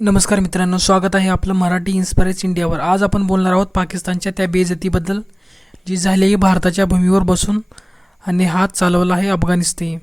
नमस्कार मित्रांनो स्वागत आहे आपलं मराठी इन्स्पायरेस इंडियावर. आज आपण बोलणार आहोत पाकिस्तानच्या त्या बेजतीबद्दल जी झाली भारताच्या भूमीवर बसून आणि हात चालवला आहे अफगाणिस्तान.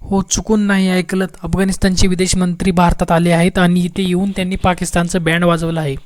हो चुकून नाही ऐकलं अफगाणिस्तानचे विदेश मंत्री भारतात आले आहेत आणि इथे येऊन त्यांनी पाकिस्तानचं बँड वाजवलं आहे.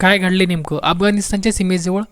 काय घडले नेमकं? अफगाणिस्तानच्या सीमेजवळ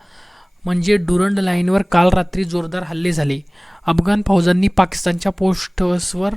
म्हणजे डुरंड लाईनवर काल रात्री जोरदार हल्ले झाले. अफगाण फौजांनी पाकिस्तानच्या पोस्टर्सवर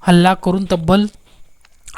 हल्ला करून तब्बल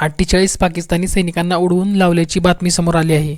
अठ्ठेचाळीस पाकिस्तानी सैनिकांना उडवून लावल्याची बातमी समोर आली आहे.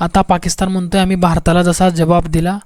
आता पाकिस्तान म्हणतोय आम्ही भारताला जसा जबाब दिला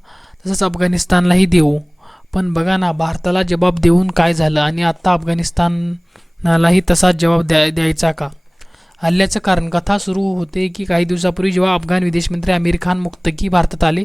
तसंच अफगाणिस्तानलाही देऊ. पण बघा ना भारताला जबाब देऊन काय झालं आणि आत्ता अफगाणिस्तानालाही तसाच जबाब द्या द्यायचा का? हल्ल्याचं कारण कथा सुरू होते की काही दिवसापूर्वी जेव्हा अफगाण विदेशमंत्री आमिर खान मुक्तकी भारतात आले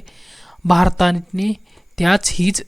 भारताने त्याच हीच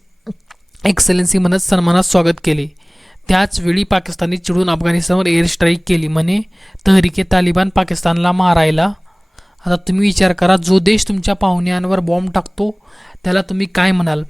एक्सलन्सी म्हणत सन्मानात स्वागत केले. त्याचवेळी पाकिस्तानने चिडून अफगाणिस्तानवर एअर स्ट्राईक केली. म्हणे तहरीके तालिबान पाकिस्तानला मारायला. आता तुम्ही विचार करा जो देश तुमच्या पाहुण्यांवर बॉम्ब टाकतो त्याला तुम्ही काय म्हणाल?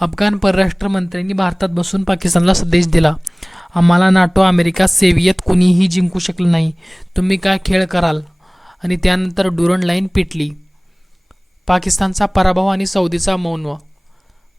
अफगाण परराष्ट्र मंत्र्यांनी भारतात बसून पाकिस्तानला संदेश दिला. आम्हाला नाटो अमेरिका सेवियत कुणीही जिंकू शकलं नाही. तुम्ही काय खेळ कराल? आणि त्यानंतर डुरन लाईन पेटली. पाकिस्तानचा पराभव आणि सौदीचा मौन.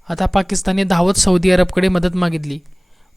आता पाकिस्तानने धावत सौदी अरबकडे मदत मागितली.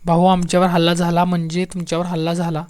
भाऊ आमच्यावर हल्ला झाला म्हणजे तुमच्यावर हल्ला झाला.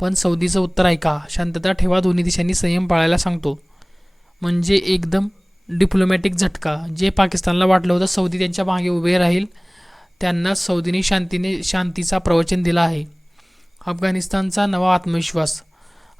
पण सौदीचं उत्तर ऐका. शांतता ठेवा दोन्ही देशांनी संयम पाळायला सांगतो. म्हणजे एकदम डिप्लोमॅटिक झटका. जे पाकिस्तानला वाटलं होतं सौदी त्यांच्या मागे उभे राहील त्यांना सौदीने शांतीने शांतीचा प्रवचन दिला आहे. अफगाणिस्तानचा नवा आत्मविश्वास.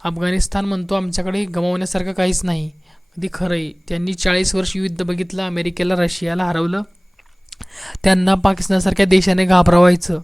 अफगाणिस्तान म्हणतो आमच्याकडे गमावण्यासारखं काहीच नाही. अगदी खरं आहे. त्यांनी चाळीस वर्ष युद्ध बघितलं अमेरिकेला रशियाला हरवलं. त्यांना पाकिस्तानसारख्या देशाने घाबरवायचं.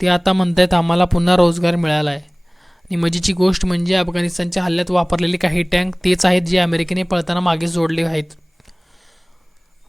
ते आता म्हणतायत आम्हाला पुन्हा रोजगार मिळाला आहे आणि मजेची गोष्ट म्हणजे अफगाणिस्तानच्या हल्ल्यात वापरलेले काही टँक तेच आहेत जे अमेरिकेने पळताना मागे जोडले आहेत.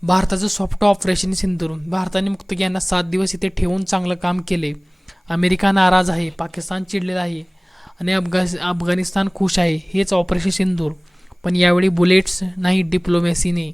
भारताचं सॉफ्ट ऑपरेशन सिंधूर भारताने मुक्तगी यांना सात दिवस इथे ठेवून चांगलं काम केले. अमेरिका नाराज आहे पाकिस्तान चिडलेला आहे आणि अफगा अफगाणिस्तान खुश आहे. हेच ऑपरेशन सिंदूर पण यावेळी बुलेट्स नाही डिप्लोमॅसीने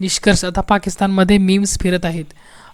निष्कर्ष आता पाकिस्तानमध्ये मीम्स फिरत आहेत.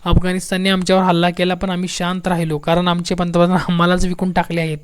अफगाणिस्तानने आमच्यावर हल्ला केला पण आम्ही शांत राहिलो कारण आमचे पंतप्रधान आम्हालाच विकून टाकले आहेत.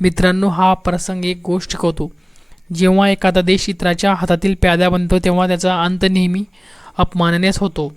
मित्रांनो हा प्रसंग एक गोष्ट शिकवतो जेव्हा एखादा देश इतराच्या हातातील प्याद्या बनतो तेव्हा त्याचा अंत नेहमी अपमानानेच होतो.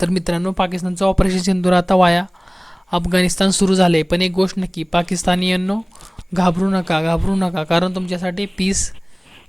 तर मित्रांनो पाकिस्तानचं ऑपरेशन सिंदूर आता वाया अफगाणिस्तान सुरू झाले. पण एक गोष्ट नक्की पाकिस्तानीयांनो घाबरू नका घाबरू नका कारण तुमच्यासाठी पीस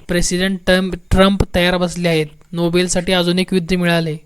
प्रेसिडेंट ट्रम्प ट्रम्प तयार बसले आहेत. नोबेलसाठी अजून एक युद्ध मिळाले.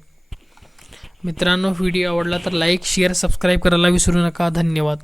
मित्रांनो व्हिडिओ आवडला तर लाईक शेअर सबस्क्राईब करायला विसरू नका. धन्यवाद.